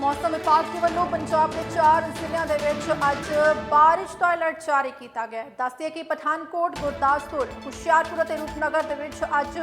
ਮੌਸਮ ਵਿਭਾਗ ਦੇ ਵੱਲੋਂ ਪੰਜਾਬ ਦੇ ਚਾਰ ਜ਼ਿਲ੍ਹਿਆਂ ਦੇ ਵਿੱਚ ਅੱਜ ਬਾਰਿਸ਼ ਦਾ ਅਲਰਟ ਜਾਰੀ ਕੀਤਾ ਗਿਆ ਹੈ। ਦੱਸਦੇ ਕਿ ਪਠਾਨਕੋਟ, ਗੁਰਦਾਸਪੁਰ, ਹੁਸ਼ਿਆਰਪੁਰ ਅਤੇ ਰੂਪਨਗਰ ਦੇ ਵਿੱਚ ਅੱਜ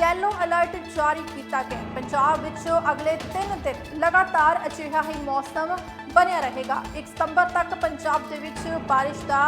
ਯੈਲੋ ਅਲਰਟ ਜਾਰੀ ਕੀਤਾ ਗਿਆ ਪੰਜਾਬ ਵਿੱਚ ਅਗਲੇ 3 ਦਿਨ ਲਗਾਤਾਰ ਅਜਿਹਾ ਹੀ ਮੌਸਮ ਬਣਿਆ ਰਹੇਗਾ। 1 ਸਤੰਬਰ ਤੱਕ ਪੰਜਾਬ ਦੇ ਵਿੱਚ ਬਾਰਿਸ਼ ਦਾ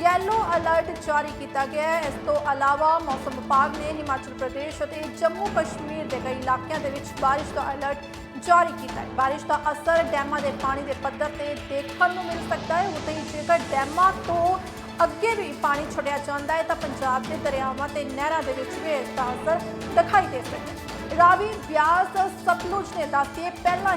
ਯੈਲੋ ਅਲਰਟ ਜਾਰੀ ਕੀਤਾ ਗਿਆ ਹੈ। ਇਸ ਤੋਂ ਇਲਾਵਾ ਮੌਸਮ ਵਿਭਾਗ ਨੇ ਹਿਮਾਚਲ ਪ੍ਰਦੇਸ਼ ਅਤੇ ਜੰਮੂ ਕਸ਼ਮੀਰ ਦੇ ਕਈ ਇਲਾਕਿਆਂ ਦੇ ਵਿੱਚ ਬਾਰਿਸ਼ ਦਾ ਅਲਰਟ ਜਾਰੀ ਕੀਤਾ ਹੈ। ਬਾਰਿਸ਼ ਦਾ ਅਸਰ ਡੈਮਾਂ ਦੇ ਪਾਣੀ ਦੇ ਪੱਧਰ ਤੇ ਦੇਖਣ ਨੂੰ ਮਿਲ ਸਕਦਾ ਹੈ। ਉਤੇ ਹੀ ਜੇਕਰ ਡੈਮਾਂ ਤੋਂ ਅੱਗੇ ਵੀ ਪਾਣੀ ਛੱਡਿਆ ਜਾਂਦਾ ਹੈ, ਤਾਂ ਪੰਜਾਬ ਦੇ ਦਰਿਆਵਾਂ ਤੇ ਨਹਿਰਾਂ ਦੇ ਵਿੱਚ ਵੀ ਇਸ ਦਾ ਅਸਰ ਦਿਖਾਈ ਦੇ ਸਕਦਾ ਹੈ। ਰਾਵੀ ਬਿਆਸ ਸਤਲੁਜ ਨੇ ਦੱਸਿਏ ਪਹਿਲਾਂ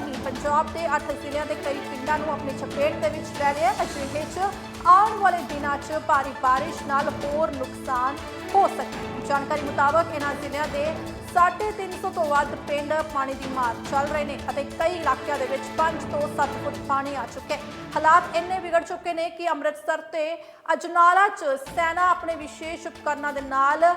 ਹੀ ਪੰਜਾਬ ਦੇ 8 ਜ਼ਿਲ੍ਹਿਆਂ ਦੇ ਕਈ ਪਿੰਡਾਂ ਨੂੰ ਆਪਣੀ ਚਪੇਟ ਦੇ ਵਿੱਚ ਲੈ ਲਿਆ। ਅਜਿਹੇ 'ਚ ਆਉਣ ਵਾਲੇ ਦਿਨਾਂ 'ਚ ਭਾਰੀ ਬਾਰਿਸ਼ ਨਾਲ ਹੋਰ ਨੁਕਸਾਨ ਹੋ ਸਕਦਾ ਜਾਣਕਾਰੀ ਮੁਤਾਬਕ ਇਹਨਾਂ ਜ਼ਿਲ੍ਹਿਆਂ ਦੇ 350 ਤੋਂ ਵੱਧ ਪਿੰਡ ਪਾਣੀ ਦੀ ਮਾਰ ਚੱਲ ਰਹੇ ਨੇ ਅਤੇ ਕਈ ਇਲਾਕਿਆਂ ਦੇ ਵਿੱਚ 5 ਤੋਂ 7 ਫੁੱਟ ਪਾਣੀ ਆ ਚੁੱਕਿਆ ਹਾਲਾਤ ਇੰਨੇ ਵਿਗੜ ਚੁੱਕੇ ਨੇ ਕਿ ਅੰਮ੍ਰਿਤਸਰ ਤੇ ਅਜਨਾਲਾ 'ਚ ਸੈਨਾ ਆਪਣੇ ਵਿਸ਼ੇਸ਼ ਉਪਕਰਨਾਂ ਦੇ ਨਾਲ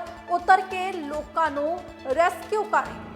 ਉਤਰ ਕੇ ਲੋਕਾਂ ਨੂੰ ਰੈਸਕਿਊ ਕਰ ਰਹੀ